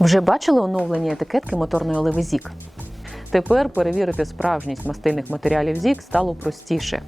Вже бачили оновлені етикетки моторної оливи ЗІК? Тепер перевірити справжність мастильних матеріалів ЗІК стало простіше.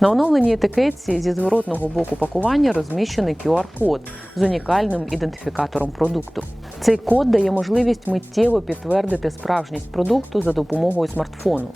На оновленій етикетці зі зворотного боку пакування розміщений QR-код з унікальним ідентифікатором продукту. Цей код дає можливість миттєво підтвердити справжність продукту за допомогою смартфону.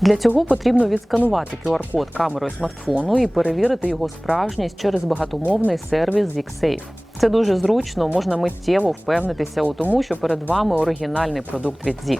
Для цього потрібно відсканувати QR-код камерою смартфону і перевірити його справжність через багатомовний сервіс ZigSafe. Це дуже зручно, можна миттєво впевнитися у тому, що перед вами оригінальний продукт від ZIG.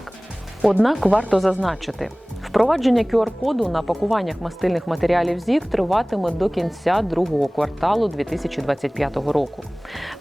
Однак варто зазначити, впровадження QR-коду на пакуваннях мастильних матеріалів ZIG триватиме до кінця другого кварталу 2025 року.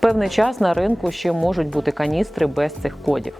Певний час на ринку ще можуть бути каністри без цих кодів.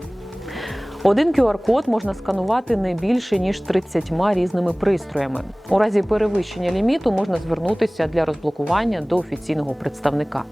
Один QR-код можна сканувати не більше ніж 30 різними пристроями. У разі перевищення ліміту можна звернутися для розблокування до офіційного представника.